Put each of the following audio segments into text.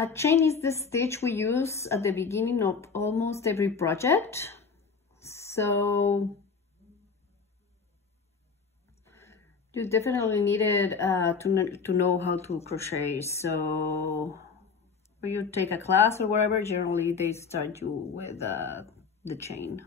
a chain is the stitch we use at the beginning of almost every project. So you definitely needed uh, to, to know how to crochet. So when you take a class or whatever, generally they start you with uh, the chain.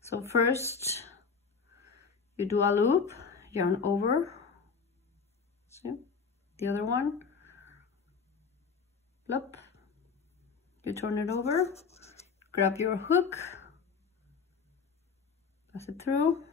So first you do a loop, yarn over, see, the other one, plop, you turn it over, grab your hook, pass it through,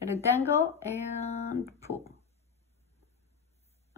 let it dangle and pull.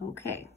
Okay.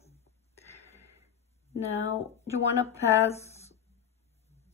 Now you want to pass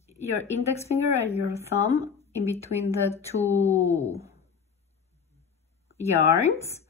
your index finger and your thumb in between the two yarns.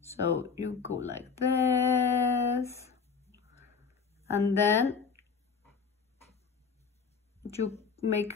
So you go like this and then you make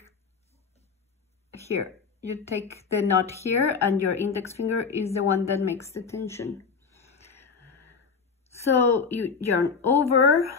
here. You take the knot here and your index finger is the one that makes the tension. So you yarn over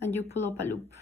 and you pull up a loop.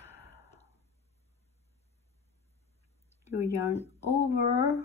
You yarn over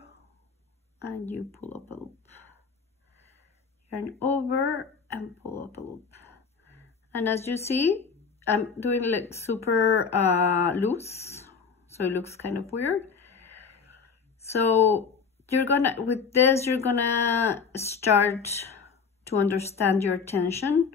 and you pull up a loop. Yarn over and pull up a loop. And as you see I'm doing like super uh, loose? So it looks kind of weird. So you're gonna with this you're gonna start to understand your tension.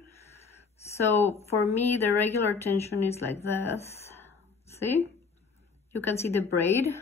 So for me the regular tension is like this. See? You can see the braid.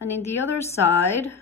And in the other side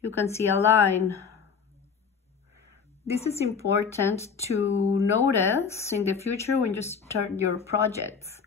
you can see a line this is important to notice in the future when you start your projects.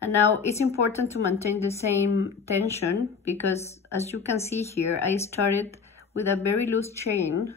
And now it's important to maintain the same tension because as you can see here, I started with a very loose chain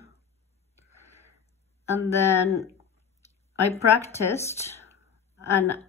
and then I practiced and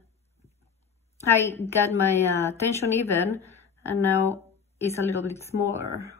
I got my uh, tension even and now it's a little bit smaller.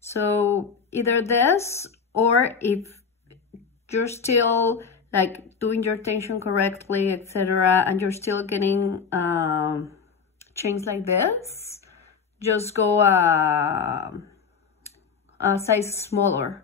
So either this or if you're still like doing your tension correctly, etc. And you're still getting um, chains like this, just go uh, a size smaller.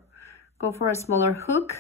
Go for a smaller hook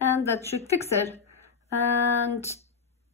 and that should fix it. And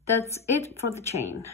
that's it for the chain.